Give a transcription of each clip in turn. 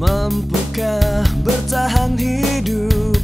Mampukah bertahan hidup?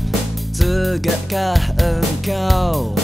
Tegakkah engkau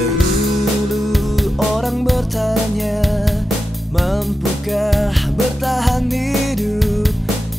Dahulu orang bertanya Mampukah bertahan hidup?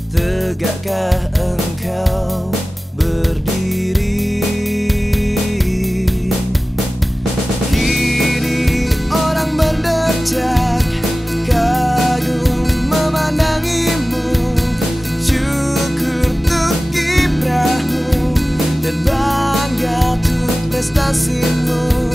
Tegakkah engkau berdiri? Kini orang berdecak Kagum memandangimu. Syukur untuk kiprahmu Dan bangga untuk prestasimu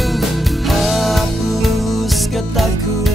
aku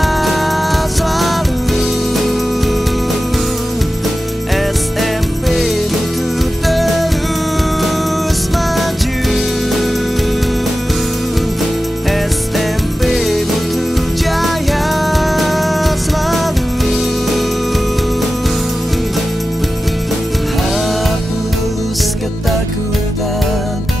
love